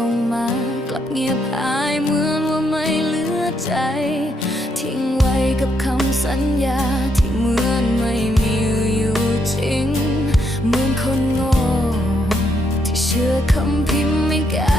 ส่งมากลับเงียบหายเหมือนว่าไม่เหลือใจ ทิ้งไว้กับคำสัญญาที่เหมือนไม่มีอยู่จริง เหมือนคนโง่ที่เชื่อคำพิมพ์ไม่แก้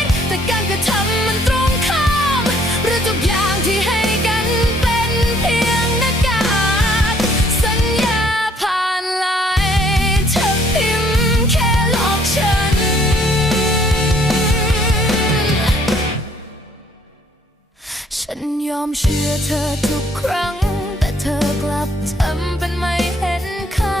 ฉันยอมเชื่อเธอทุกครั้ง แต่เธอกลับทำเป็นไม่เห็นค่า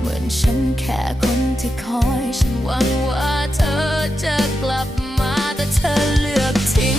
เหมือนฉันแค่คนที่คอย ฉันหวังว่าเธอจะกลับมา แต่เธอเลือกทิ้ง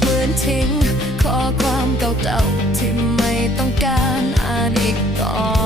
เหมือนทิ้ง ข้อความเก่าๆที่ไม่ต้องการอ่านอีกต่อ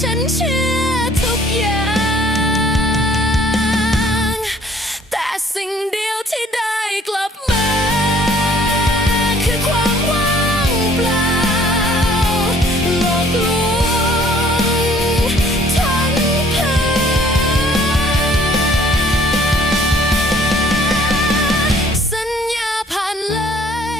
神曲